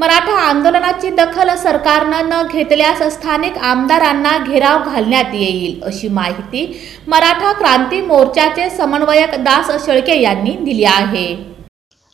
मराठा आंदोलनाची दखल सरकारनं न घेतल्यास स्थानिक आमदारांना घेराव घालण्यात येईल अशी माहिती मराठा क्रांती मोर्चाचे समन्वयक दास शेळके यांनी दिली आहे.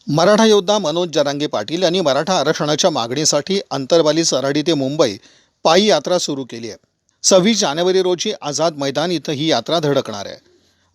मराठा योद्धा मनोज जरांगे पाटील यांनी मराठा आरक्षणाच्या मागणीसाठी अंतरवाली सराडी ते मुंबई पायी यात्रा सुरू केली आहे. सव्वीस जानेवारी रोजी आझाद मैदान इथं ही यात्रा धडकणार आहे.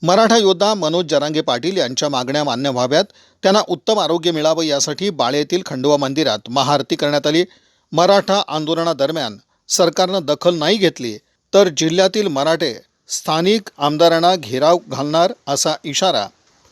मराठा योद्धा मनोज जरांगे पाटील यांच्या मागण्या मान्य व्हाव्यात. त्यांना उत्तम आरोग्य मिळावं यासाठी बाळे येथील खंडोबा मंदिरात महाआरती करण्यात आली. मराठा आंदोलनादरम्यान सरकारनं दखल नाही घेतली तर जिल्ह्यातील मराठे स्थानिक आमदारांना घेराव घालणार असा इशारा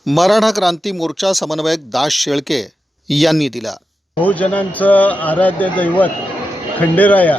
मराठा क्रांती मोर्चा समन्वयक दास शेळके यांनी दिला. बहुजनांचं आराध्य दैवत खंडेराया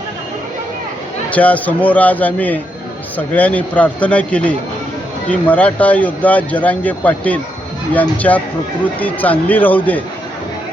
च्या समोर आज आम्ही सगळ्यांनी प्रार्थना केली. की मराठा योद्धा जरांगे पाटील यांच्या प्रकृती चांगली राहू दे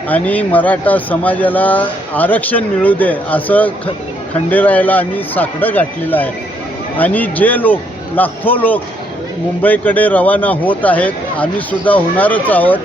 आणि मराठा समाजाला आरक्षण मिळू दे असं ख खंडेरायाला आम्ही साकडं गाठलेलं आहे. आणि जे लोक लाखो लोक मुंबईकडे रवाना होत आहेत आम्हीसुद्धा होणारच आहोत.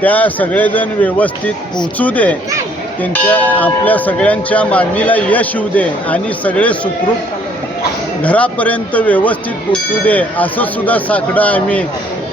त्या सगळेजण व्यवस्थित पोचू दे. त्यांच्या आपल्या सगळ्यांच्या मागणीला यश येऊ दे आणि सगळे सुखरूप घरापर्यंत व्यवस्थित पोचू दे असं सुद्धा साकडं आम्ही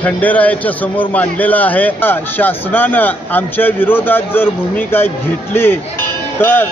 खंडेरायाच्या समोर मांडलेलं आहे. शासनानं आमच्या विरोधात जर भूमिका घेतली तर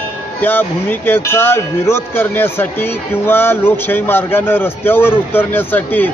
त्या भूमिकेचा विरोध करण्यासाठी किंवा लोकशाही मार्गानं रस्त्यावर उतरण्यासाठी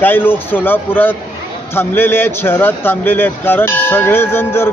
काही लोक सोलापुरात थांबलेले आहेत शहरात थांबलेले आहेत. कारण सगळेजण जर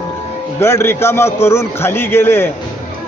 गड रिकामा करून खाली गेले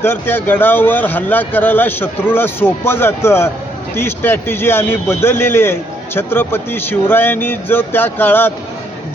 तर त्या गडावर हल्ला करायला शत्रूला सोपं जातं. ती स्ट्रॅटेजी आम्ही बदललेली आहे. छत्रपती शिवरायांनी जो त्या काळात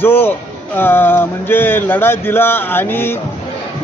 जो अं, म्हणजे लढा दिला आणि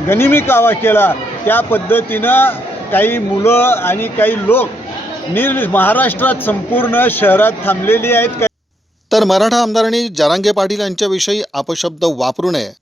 गनिमी कावा केला त्या पद्धतीनं काही मुलं आणि काही लोक निर् महाराष्ट्रात संपूर्ण शहरात थांबलेली आहेत. काही तर मराठा आमदारांनी जारांगे पाटील यांच्याविषयी अपशब्द वापरू नये.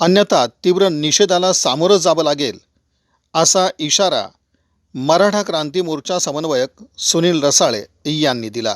अन्यथा तीव्र निषेधाला सामोरं जावं लागेल असा इशारा मराठा क्रांती मोर्चा समन्वयक सुनील रसाळे यांनी दिला.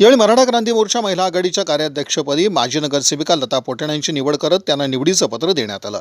यावेळी मराठा क्रांती मोर्चा महिला आघाडीच्या कार्याध्यक्षपदी माजी नगरसेविका लता पोटेण यांची निवड करत त्यांना निवडीचं पत्र देण्यात आलं.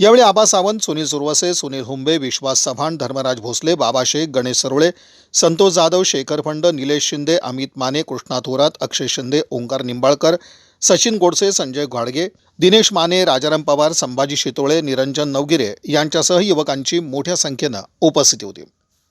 यावेळी आबा सावंत सुनील सुरवसे सुनील हुंबे विश्वास चव्हाण धर्मराज भोसले बाबा शेख गणेश सरोळे संतोष जाधव शेखर फंड निलेश शिंदे अमित माने कृष्णा थोरात अक्षय शिंदे ओंकार निंबाळकर सचिन गोडसे संजय घाडगे दिनेश माने राजाराम पवार संभाजी शितोळे निरंजन नवगिरे यांच्यासह युवकांची मोठ्या संख्येनं उपस्थिती होती.